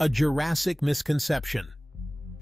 A Jurassic misconception.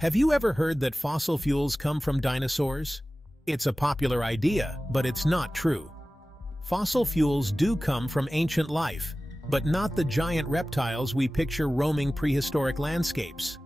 Have you ever heard that fossil fuels come from dinosaurs? It's a popular idea, but it's not true. Fossil fuels do come from ancient life, but not the giant reptiles we picture roaming prehistoric landscapes.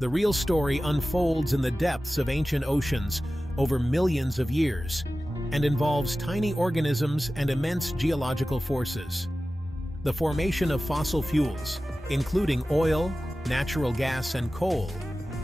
The real story unfolds in the depths of ancient oceans over millions of years and involves tiny organisms and immense geological forces. The formation of fossil fuels, including oil, natural gas, and coal,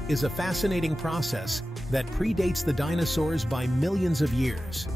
is a fascinating process that predates the dinosaurs by millions of years.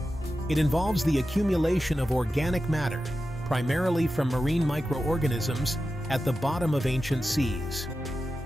It involves the accumulation of organic matter, primarily from marine microorganisms, at the bottom of ancient seas.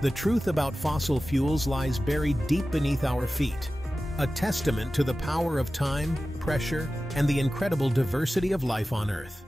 The truth about fossil fuels lies buried deep beneath our feet, a testament to the power of time, pressure, and the incredible diversity of life on Earth.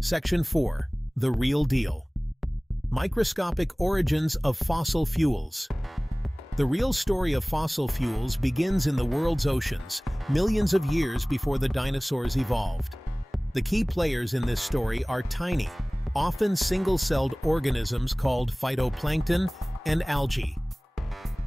Section 4. The Real Deal Microscopic Origins of Fossil Fuels The real story of fossil fuels begins in the world's oceans, millions of years before the dinosaurs evolved. The key players in this story are tiny, often single-celled organisms called phytoplankton and algae.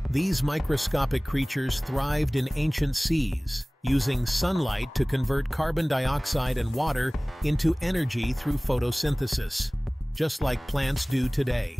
These microscopic creatures thrived in ancient seas, using sunlight to convert carbon dioxide and water into energy through photosynthesis, just like plants do today.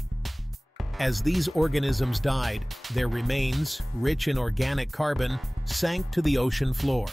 As these organisms died, their remains, rich in organic carbon, sank to the ocean floor.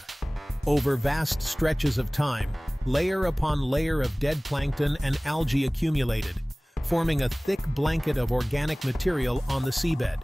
Over vast stretches of time, layer upon layer of dead plankton and algae accumulated, forming a thick blanket of organic material on the seabed.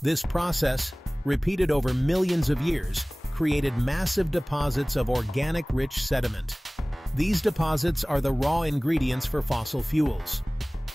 This process, repeated over millions of years, created massive deposits of organic-rich sediment. These deposits are the raw ingredients for fossil fuels.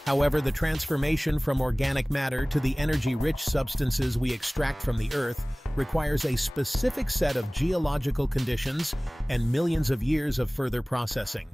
However, the transformation from organic matter to the energy-rich substances we extract from the Earth requires a specific set of geological conditions and millions of years of further processing.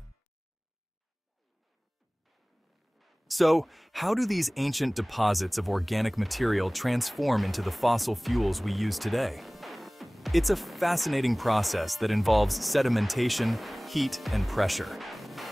So, how do these ancient deposits of organic material transform into the fossil fuels we use today? It's a fascinating process that involves sedimentation, heat, and pressure.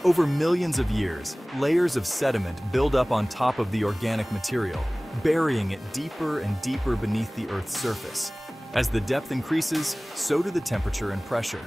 Over millions of years, layers of sediment build up on top of the organic material, burying it deeper and deeper beneath the Earth's surface. As the depth increases, so do the temperature and pressure.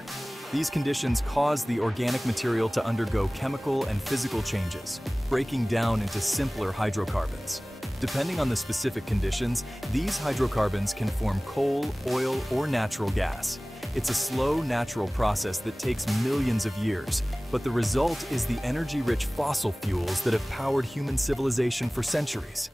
These conditions cause the organic material to undergo chemical and physical changes, breaking down into simpler hydrocarbons. Depending on the specific conditions, these hydrocarbons can form coal, oil, or natural gas. It's a slow, natural process that takes millions of years, but the result is the energy-rich fossil fuels that have powered human civilization for centuries.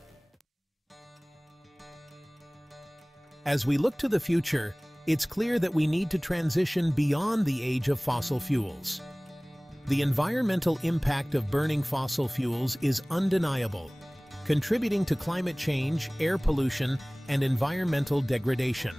As we look to the future, it's clear that we need to transition beyond the age of fossil fuels. The environmental impact of burning fossil fuels is undeniable, contributing to climate change, air pollution, and environmental degradation.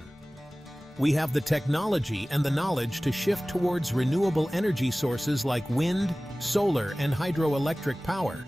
We have the technology and the knowledge to shift towards renewable energy sources like wind, solar, and hydroelectric power.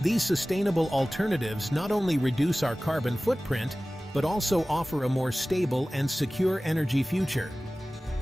These sustainable alternatives not only reduce our carbon footprint, but also offer a more stable and secure energy future.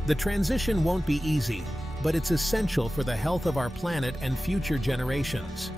The transition won't be easy, but it's essential for the health of our planet and future generations.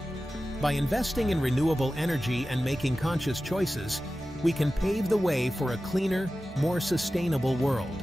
By investing in renewable energy and making conscious choices, we can pave the way for a cleaner, more sustainable world.